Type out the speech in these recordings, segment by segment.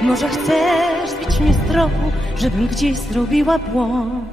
Może chcesz zbić mnie z tropu, żebym gdzieś zrobiła błąd.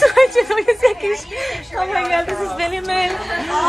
Słuchajcie, to jest jakieś... Oh my god, this is Billy May.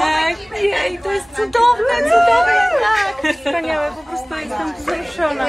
Tak, jej, to jest cudowne, cudowne, tak. Wspaniałe, po prostu jestem wzruszona.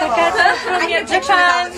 Taka from Japan.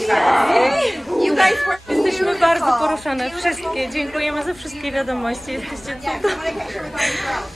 Jesteśmy bardzo poruszone, wszystkie. Dziękujemy za wszystkie wiadomości, jesteście cudowne.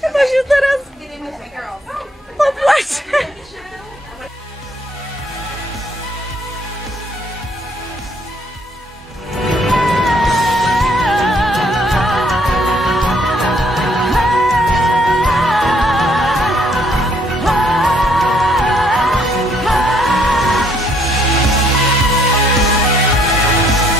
Chyba się teraz popłaczę.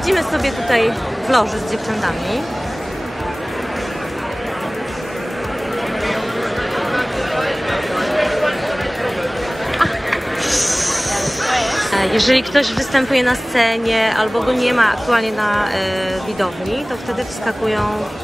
Siedzimy sobie tutaj w loży z dziewczętami. A, Jeżeli ktoś występuje na scenie albo go nie ma aktualnie na e, widowni, to wtedy wskakują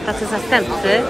tacy zastępcy,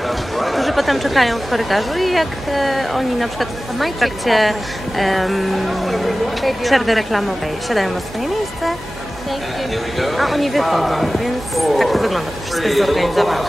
którzy potem czekają w korytarzu i jak e, oni na przykład w trakcie em, przerwy reklamowej siadają na swoje miejsce, a oni wychodzą, więc tak to wygląda. To wszystko jest zorganizowane.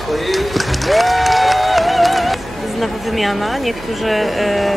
Znowu wymiana. Niektórzy e,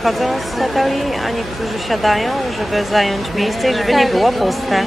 schodzą z hoteli, a niektórzy siadają, żeby zająć miejsce i żeby nie było puste.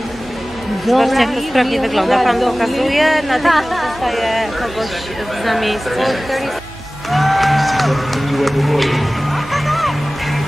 Zobaczcie, jak to sprawnie wygląda. Pan pokazuje, natychmiast zostaje kogoś na miejscu.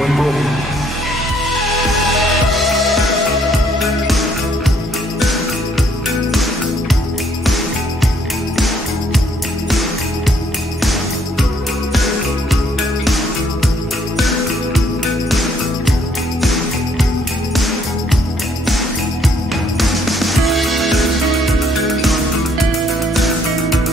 One moment.